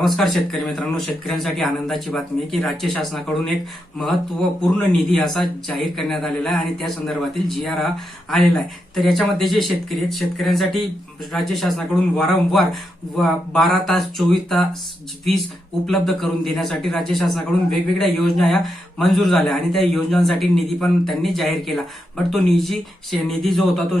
नमस्कार शेतकरी मित्रांनो. शेतकऱ्यांसाठी आनंदाची बातमी की राज्य शासनाकडून एक महत्त्वपूर्ण निधी असा जाहीर करण्यात आलेला आहे आणि त्या संदर्भातील जी आर हा आलेला आहे. तर याच्यामध्ये जे शेतकरी आहेत शेतकऱ्यांसाठी राज्य शासनाकडून वारंवार व- बारा तास चोवीस तास वीज उपलब्ध करून देण्यासाठी राज्य शासनाकडून वेगवेगळ्या योजना या मंजूर झाल्या आणि त्या योजनांसाठी निधी पण त्यांनी जाहीर केला. बट तो निधी शे- निधी जो होता तो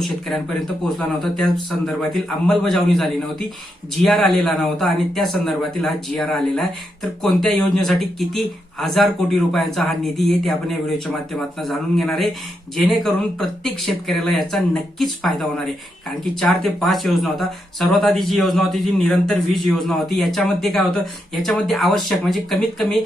शेतकऱ्यांपर्यंत पोहोचला नव्हता. त्या संदर्भातील अंमलबजावणी झाली नव्हती. जी आर आलेला नव्हता आणि त्या संदर्भातील हा जी आर आलेला आहे. तर कोणत्या योजनेसाठी किती हजार कोटी रुपयांचा हा निधी आहे ते आपण या व्हिडिओच्या माध्यमातून जाणून घेणार आहे. जेणेकरून प्रत्येक शेतकऱ्याला याचा नक्कीच फायदा होणार आहे. कारण की चार ते पाच योजना होता. सर्वात आधी जी योजना होती जी निरंतर वीज योजना होती याच्यामध्ये काय होतं? याच्यामध्ये आवश्यक म्हणजे कमीत कमी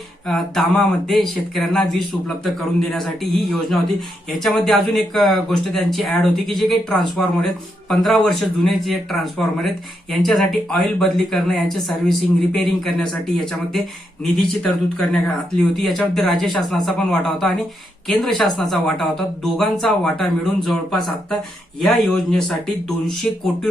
दामामध्ये शेतकऱ्यांना वीज उपलब्ध करून देण्यासाठी ही योजना होती. याच्यामध्ये अजून एक गोष्ट त्यांची ऍड होती की जे काही ट्रान्सफॉर्मर आहेत पंधरा वर्ष जुने जे ट्रान्सफॉर्मर आहेत यांच्यासाठी ऑइल बदली करणं यांचे सर्व्हिसिंग रिपेअरिंग करण्यासाठी याच्यामध्ये निधीची तरतूद करण्यात आली होती. याच्यामध्ये राज्य शासनाचा पण वाटा होता आणि केंद्र शासनाचा वाटा होता. दोघांचा वाटा मिळून जवळपास आता या योजनेसाठी दोनशे कोटी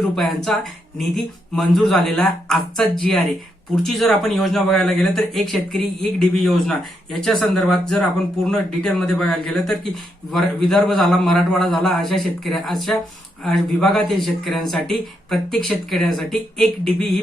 रुपयांचा निधी मंजूर झालेला आहे. आजचा जी आर पुढची जर आपण योजना बघायला गेलं तर एक शेतकरी एक डीबी योजना याच्या संदर्भात जर आपण पूर्ण डिटेलमध्ये बघायला गेलं तर की वर- विदर्भ झाला मराठवाडा झाला अशा शेतकऱ्या अशा विभागातील शेतकऱ्यांसाठी प्रत्येक शेतकऱ्यांसाठी एक डीबी ही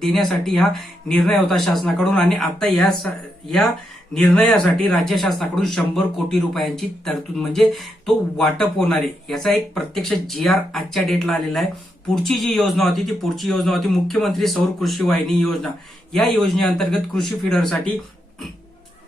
देण्यासाठी हा निर्णय होता शासनाकडून आणि आता या स- या निर्णयासाठी राज्य शासनाकडून शंभर कोटी रुपयांची तरतूद म्हणजे तो वाटप होणार आहे. याचा एक प्रत्यक्ष जी आर आजच्या डेटला आलेला आहे. पुढची जी योजना होती ती पुढची योजना होती मुख्यमंत्री सौर कृषी वाहिनी योजना. या योजनेअंतर्गत कृषी फिडरसाठी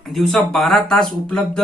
दिवसा बारा तास उपलब्ध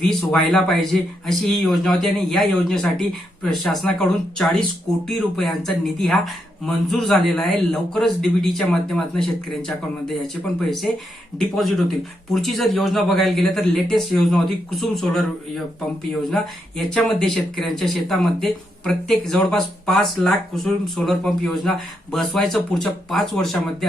वीज व्हायला पाहिजे अशी ही योजना होती आणि या योजनेसाठी शासनाकडून चाळीस कोटी रुपयांचा निधी हा मंजूर झालेला आहे. लवकरच डीबीटीच्या माध्यमातून शेतकऱ्यांच्या अकाउंटमध्ये याचे पण पैसे डिपॉझिट होतील. पुढची जर योजना बघायला गेलं तर लेटेस्ट योजना होती कुसुम सोलर पंप योजना. याच्यामध्ये शेतकऱ्यांच्या शेतामध्ये प्रत्येक जवळपास पाच लाख कुसुम सोलर पंप योजना बसवायचं पुढच्या पाच वर्षामध्ये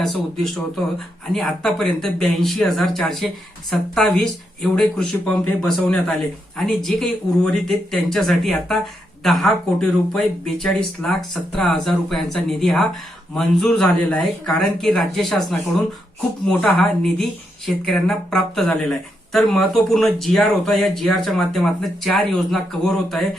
असं उद्दिष्ट होतं. आणि आतापर्यंत ब्याऐंशी हजार चारशे सत्तावीस एवढे कृषी पंप हे बसवण्यात आले. आणि जे काही उर्वरित आहेत त्यांच्यासाठी आता दहा कोटी रुपये बेचाळीस लाख सतरा हजार रुपयांचा निधी हा मंजूर झालेला आहे. कारण की राज्य शासनाकडून खूप मोठा हा निधी शेतकऱ्यांना प्राप्त झालेला आहे. तर महत्त्वपूर्ण जी आर होता. या जी आरच्या माध्यमातून चार योजना कव्हर होत आहे.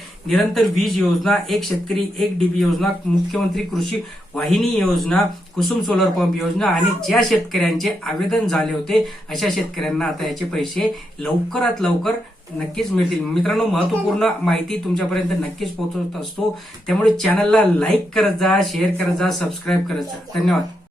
निरंतर वीज योजना एक शेतकरी एक डीबी योजना मुख्यमंत्री कृषी वाहिनी योजना कुसुम सोलर पंप योजना आणि ज्या शेतकऱ्यांचे आवेदन झाले होते अशा शेतकऱ्यांना आता याचे पैसे लवकरात लवकर नक्कीच मिळतील. मित्रांनो महत्त्वपूर्ण माहिती तुमच्यापर्यंत नक्कीच पोहोचवत असतो. त्यामुळे चॅनलला लाईक करत जा शेअर करत जा सबस्क्राईब करत जा. धन्यवाद.